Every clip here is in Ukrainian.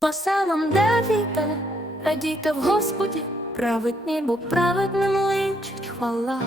Поселам Давіда, радійте в Господі, праведні, бо праведним личить хвала.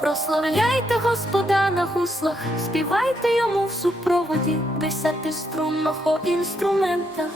Прославляйте Господа на гуслах, співайте йому в супроводі десятиструнного інструмента.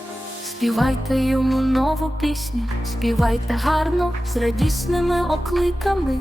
Співайте йому нову пісню, співайте гарно з радісними окликами.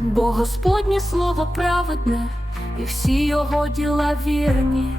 Бо Господнє слово праведне, і всі його діла вірні.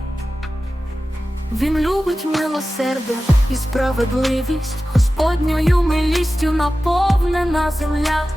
Він любить милосердя і справедливість, Господньою милістю наповнена земля,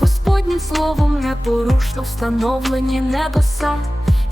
Господнім словом непорушно встановлені небеса,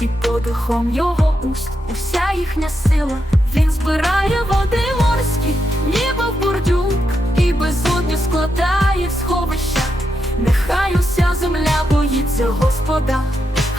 і подихом його уст уся їхня сила. Він збирає води морські, ніби в бурдюк, і безодню складає в сховища. Нехай уся земля боїться Господа,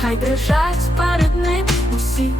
хай дрижать перед ним усі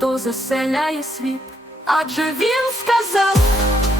хто заселяє світ, адже він сказав,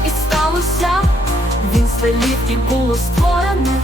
і сталося, він звелів і було створене.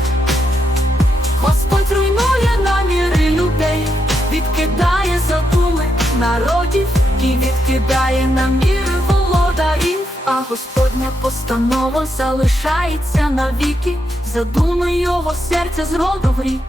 Господь руйнує наміри людей, відкидає задуми народів і відкидає наміри володарів, а Господня постанова залишається навіки, задуми його серця з роду в рік,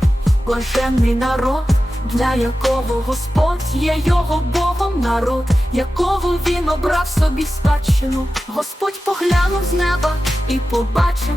блаженний народ для якого Господь є його Богом народ, якого він обрав собі спадщину. Господь поглянув з неба і побачив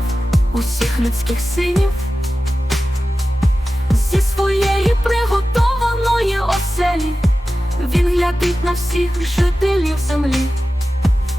усіх людських синів зі своєї приготованої оселі. Він глядить на всіх жителів землі.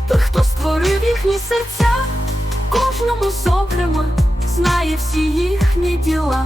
Той, хто створив їхні серця, кожному зокрема знає всі їхні діла.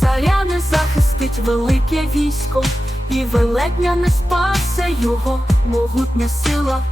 Царя не захистить велике військо, і велетня не спасе його могутня сила.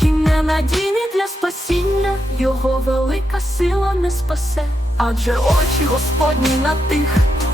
Кінь ненадійний для спасіння, його велика сила не спасе, адже очі Господні на тих,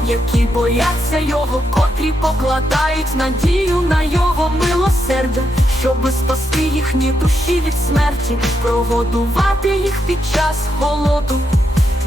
які бояться його, котрі покладають надію на його милосердя, щоби спасти їхні душі від смерті, прогодувати їх під час голоду.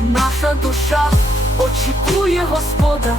Наша душа очікує Господа,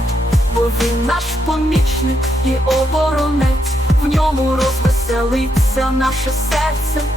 бо він наш помічник і оборонець, в ньому розвеселиться наше серце,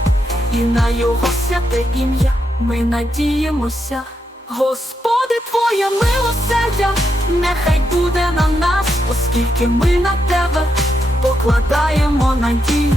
і на його святе ім'я ми надіємося. Господи, Твоє милосердя, нехай буде на нас, оскільки ми на тебе покладаємо надію.